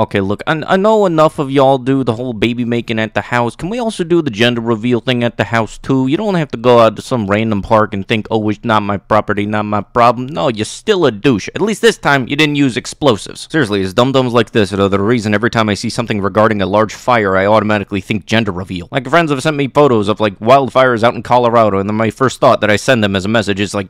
Okay, look, I, I know enough of y'all do the whole baby making at the house. Can we also do the gender reveal thing at the house too? You don't have to go out to some random park and think, oh, it's not my property, not my problem. No, you're still a douche. At least this time, you didn't use explosives. Seriously, it's dum-dums like this that are the reason every time I see something regarding a large fire, I automatically think gender reveal. Like, friends have sent me photos of, like, wildfires out in Colorado, and then my first thought that I send them as a message is, like,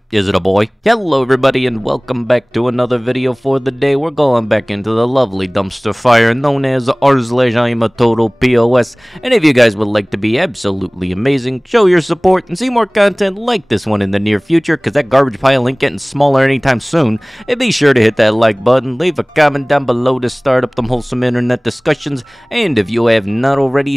is it a boy? Hello, everybody, and welcome back to another video for the day. We're going back into the lovely dumpster fire known as r slash I'm a total POS. And if you guys would like to be absolutely amazing, show your support, and see more content like this one in the near future, because that garbage pile ain't getting smaller anytime soon, and be sure to hit that like button, leave a comment down below to start up them wholesome internet discussions, and if you have not already,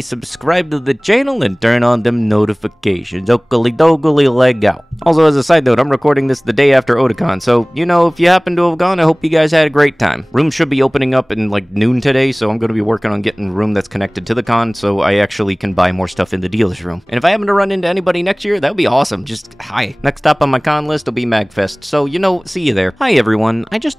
subscribe to the channel and turn on them notifications. Oakley dogly leg out. Also, as a side note, I'm recording this the day after Otakon, so, you know, if you happen to have gone, I hope you guys had a great time. Rooms should be opening up in, like, noon today, so I'm going to be working on getting a room that's connected to the con, so I actually can buy more stuff in the dealer's room. And if I happen to run into anybody next year, that would be awesome. Just, hi. Next stop on my con list will be MagFest, so, you know, see you there. Hi, everyone. I just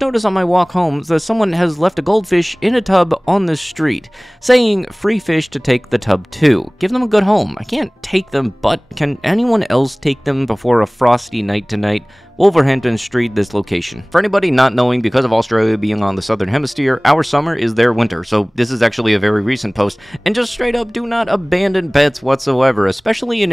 noticed on my walk home that someone has left a goldfish in a tub on the street, saying free fish to take the tub too. Give them a good home. I can't take them, but can anyone else take them before a frosty night tonight? Wolverhampton Street, this location. For anybody not knowing, because of Australia being on the southern hemisphere, our summer is their winter, so this is actually a very recent post. And just straight up, do not abandon pets whatsoever, especially in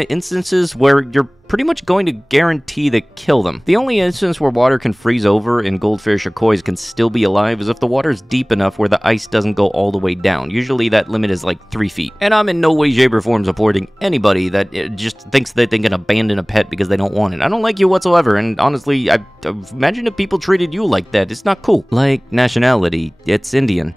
instances where you're pretty much going to guarantee to kill them. The only instance where water can freeze over and goldfish or koi's can still be alive is if the water is deep enough where the ice doesn't go all the way down. Usually that limit is like 3 feet. And I'm in no way, shape, or form supporting anybody that uh, just thinks that they can abandon a pet because they don't want it. I don't like you whatsoever, and honestly, I, I imagine if people treated you like that. It's not cool. Like nationality, it's Indian.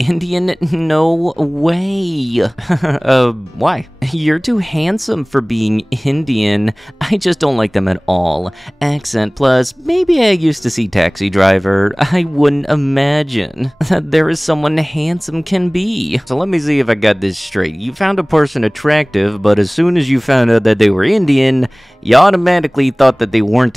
Indian? No way. uh, why? You're too handsome for being Indian. I just don't like them at all. Accent plus, maybe I used to see Taxi Driver. I wouldn't imagine that there is someone handsome can be. So let me see if I got this straight. You found a person attractive, but as soon as you found out that they were Indian, you automatically thought that they weren't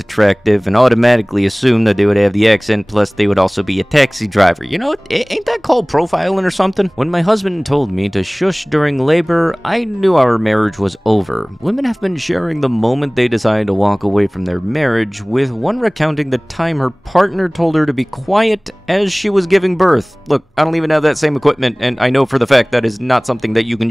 attractive and automatically assumed that they would have the accent plus they would also be a taxi driver. You know, ain't that called profiling or something? When my husband told me to shush during labor, I knew our marriage was over. Women have been sharing the moment they to walk away from their marriage, with one recounting the time her partner told her to be quiet as she was giving birth. Look, I don't even have that same equipment, and I know for the fact that is not something that you can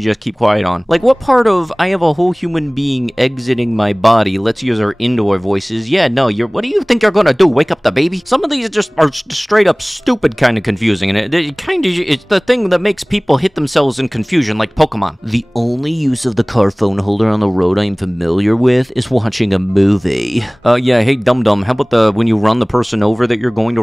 just keep quiet on. Like, what part of I have a whole human being exiting my body, let's use our indoor voices, yeah, no, you're, what do you think you're gonna do, wake up the baby? Some of these just are straight up stupid kind of confusing, and it, it kind of, it's the thing that makes people hit themselves in confusion, like Pokemon. The only use of the car phone holder on the road I'm familiar with is watching a movie. Uh, yeah, hey, dum dum, how about the when you run the person over that you're going to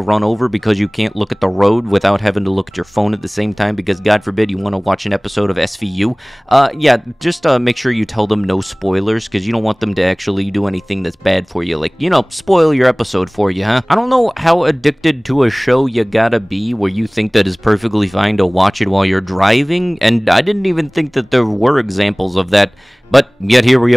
run over because you can't look at the road without having to look at your phone at the same time because God forbid you want to watch an episode of SVU? Uh, yeah, just uh, make sure you tell them no spoilers because you don't want them to actually do anything that's bad for you. Like, you know, spoil your episode for you, huh? I don't know how addicted to a show you gotta be where you think that is perfectly fine to watch it while you're driving, and I didn't even think that there were examples of that but yet here we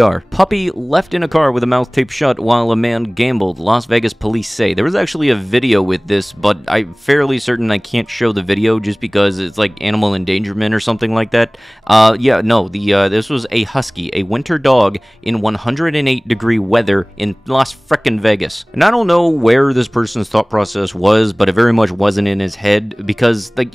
are. Puppy left in a car with a mouth taped shut while a man gambled, Las Vegas police say. There was actually a video with this, but I'm fairly certain I can't show the video just because it's like animal endangerment or something like that. Uh, yeah, no, the uh, this was a husky, a winter dog in 108 degree weather in Las frickin' Vegas. And I don't know where this person's thought process was, but it very much wasn't in his head because like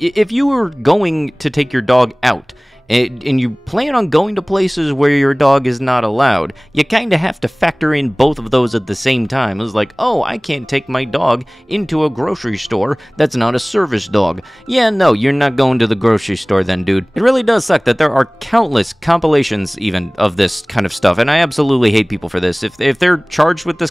if you were going to take your dog out, and, and you plan on going to places where your dog is not allowed, you kind of have to factor in both of those at the same time. It's like, oh, I can't take my dog into a grocery store that's not a service dog. Yeah, no, you're not going to the grocery store then, dude. It really does suck that there are countless compilations, even, of this kind of stuff, and I absolutely hate people for this. If, if they're charged with this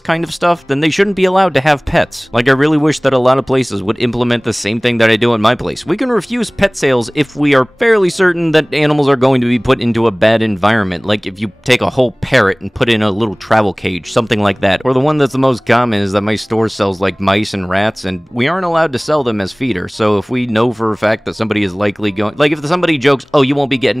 kind of stuff, then they shouldn't be allowed to have pets. Like, I really wish that a lot of places would implement the same thing that I do in my place. We can refuse pet sales if we are fairly certain that animals animals are going to be put into a bad environment, like if you take a whole parrot and put in a little travel cage, something like that. Or the one that's the most common is that my store sells like mice and rats, and we aren't allowed to sell them as feeder. So if we know for a fact that somebody is likely going, like if somebody jokes, oh, you won't be getting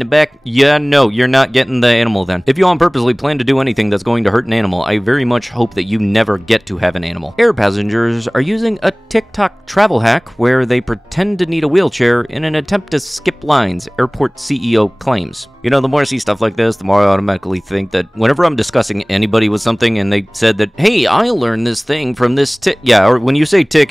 it back, yeah, no, you're not getting the animal then. If you on purposely plan to do anything that's going to hurt an animal, I very much hope that you never get to have an animal. Air passengers are using a TikTok travel hack where they pretend to need a wheelchair in an attempt to skip lines, airport CEO claims. You know, the more I see stuff like this, the more I automatically think that whenever I'm discussing anybody with something and they said that, hey, I learned this thing from this tick. Yeah, or when you say tick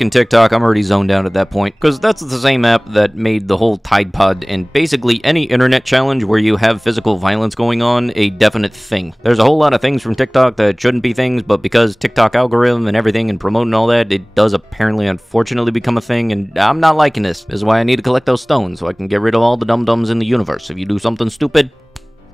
and TikTok, I'm already zoned out at that point. Because that's the same app that made the whole Tide Pod and basically any internet challenge where you have physical violence going on a definite thing. There's a whole lot of things from TikTok that shouldn't be things, but because TikTok algorithm and everything and promoting all that, it does apparently unfortunately become a thing, and I'm not liking this. This is why I need to collect those stones so I can get rid of all the dum-dums in the universe. If you do something stupid,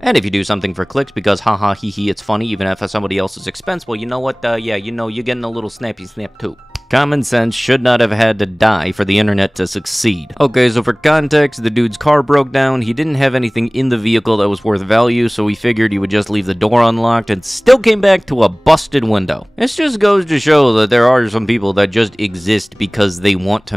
and if you do something for clicks because haha hee hee it's funny even if at somebody else's expense, well you know what, uh, yeah, you know, you're getting a little snappy snap too. Common sense should not have had to die for the internet to succeed. Okay, so for context, the dude's car broke down, he didn't have anything in the vehicle that was worth value, so he figured he would just leave the door unlocked and still came back to a busted window. This just goes to show that there are some people that just exist because they want to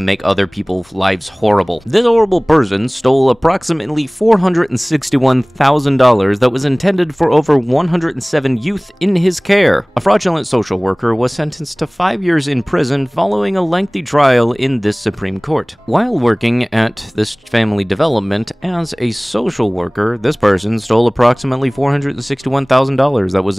make other people's lives horrible. This horrible person stole approximately $461,000 that was intended for over 107 youth in his care. A fraudulent social worker was sentenced to five years in prison following a lengthy trial in this Supreme Court. While working at this family development as a social worker, this person stole approximately $461,000 that was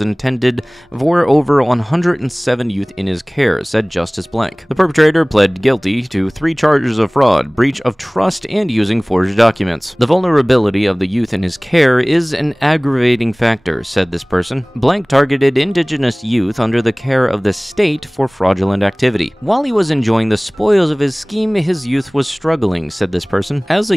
intended for over 107 youth in his care, said Justice Blank. The perpetrator pled guilty to three charges of fraud, breach of trust, and using forged documents. The vulnerability of the youth in his care is an aggravating factor, said this person. Blank targeted indigenous youth under the care of the state for fraudulent activity. While he was enjoying the spoils of his scheme, his youth was struggling, said this person. As a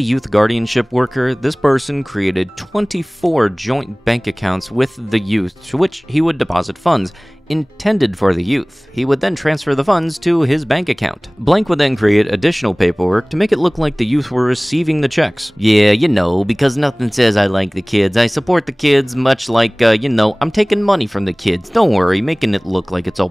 youth guardianship worker, this person created 24 joint bank accounts with the youth to which he would deposit funds intended for the youth. He would then transfer the funds to his bank account. Blank would then create additional paperwork to make it look like the youth were receiving the checks. Yeah, you know, because nothing says I like the kids. I support the kids much like, uh, you know, I'm taking money from the kids. Don't worry, making it look like it's all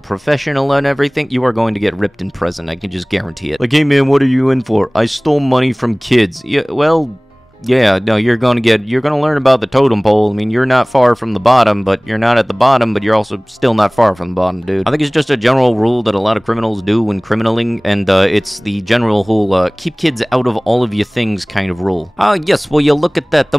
professional and everything, you are going to get ripped in prison, I can just guarantee it. Like, hey man, what are you in for? I stole money from kids. Yeah, well, yeah, no, you're going to get, you're going to learn about the totem pole. I mean, you're not far from the bottom, but you're not at the bottom, but you're also still not far from the bottom, dude. I think it's just a general rule that a lot of criminals do when criminaling, and uh, it's the general whole uh, keep kids out of all of your things kind of rule. Ah, yes, well, you look at that. The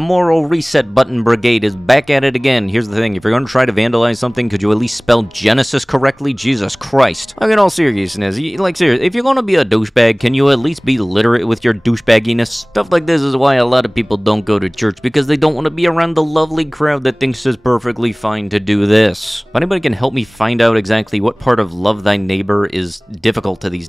moral reset button brigade is back at it again. Here's the thing. If you're going to try to vandalize something, could you at least spell Genesis correctly? Jesus Christ. I in all seriousness, like, serious, if you're going to be a douchebag, can you at least be literate with your douchebagginess? Stuff like this is why a lot of people don't go to church because they don't want to be around the lovely crowd that thinks it's perfectly fine to do this. If anybody can help me find out exactly what part of love thy neighbor is difficult to these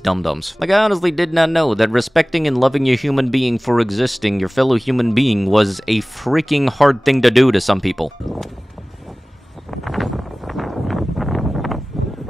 dum-dums. Like, I honestly did not know that respecting and loving your human being for existing, your fellow human being, was a freaking hard thing to do to some people.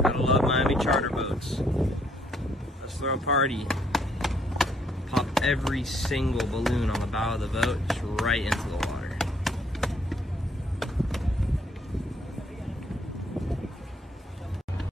Gotta love Miami charter boats. Let's throw a party pop every single balloon on the bow of the boat just right into the water.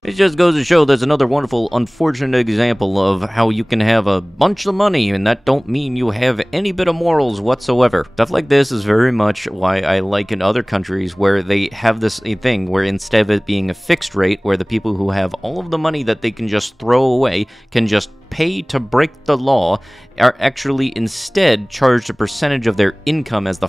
It just goes to show that's another wonderful, unfortunate example of how you can have a bunch of money and that don't mean you have any bit of morals whatsoever. Stuff like this is very much why I like in other countries where they have this eh, thing where instead of it being a fixed rate, where the people who have all of the money that they can just throw away can just pay to break the law are actually instead charged a percentage of their income as the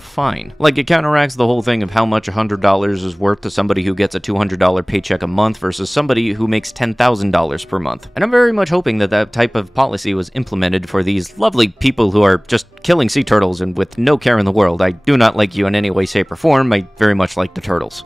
fine. Like, it counteracts the whole thing of how much $100 is worth to somebody who gets a $200 paycheck a month versus somebody who makes $10,000 per month. And I'm very much hoping that that type of policy was implemented for these lovely people who are just killing sea turtles and with no care in the world. I do not like you in any way, shape, or form. I very much like the turtles.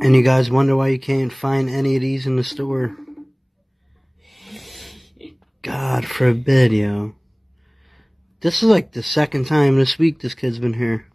And you guys wonder why you can't find any of these in the store? God forbid, yo. This is like the second time this week this kid's been here.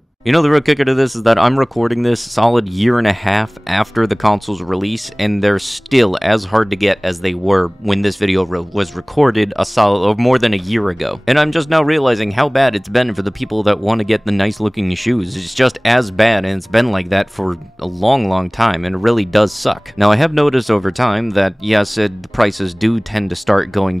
You know, the real kicker to this is that I'm recording this solid year and a half after the console's release, and they're still as hard to get as they were when this video re was recorded a solid or more than a year ago. And I'm just now realizing how bad it's been for the people that want to get the nice looking shoes. It's just as bad, and it's been like that for a long, long time, and it really does suck. Now, I have noticed over time that, yes, it, the prices do tend to start going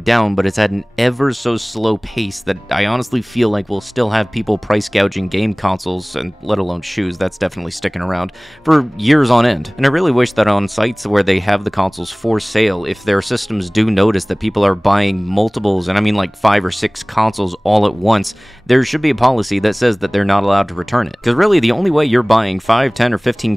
down, but it's at an ever so slow pace that I honestly feel like we'll still have people price gouging game consoles and let alone shoes, that's definitely sticking around, for years on end. And I really wish that on sites where they have the consoles for sale, if their systems do notice that people are buying multiples, and I mean like five or six consoles all at once, there should be a policy that says that they're not allowed to return it. Because really, the only way you're buying 5, 10, or 15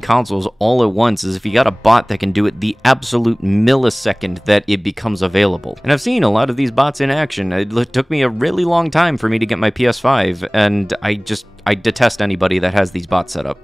consoles all at once is if you got a bot that can do it the absolute millisecond that it becomes available. And I've seen a lot of these bots in action. It took me a really long time for me to get my PS5, and I just I detest anybody that has these bots set up.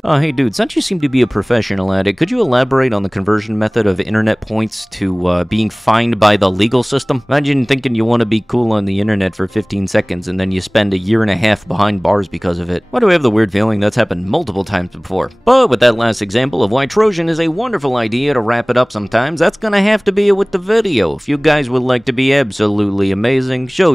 Uh, hey dude, since you seem to be a professional at it, could you elaborate on the conversion method of internet points to uh, being fined by the legal system? Imagine thinking you want to be cool on the internet for 15 seconds and then you spend a year and a half behind bars because of it. Why do I have the weird feeling that's happened multiple times before? But with that last example of why Trojan is a wonderful idea to wrap it up sometimes, that's gonna have to be it with the video. If you guys would like to be absolutely amazing, show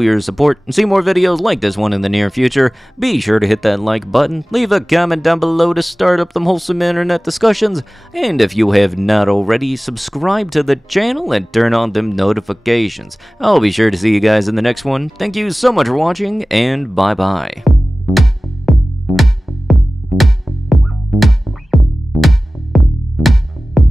your support, and see more videos like this one in the near future, be sure to hit that like button, leave a comment down below to start up them wholesome internet discussions, and if you have not already, subscribe to the channel and turn on them notifications. I'll be sure to see you guys in the next one. Thank you so much for watching, and bye-bye.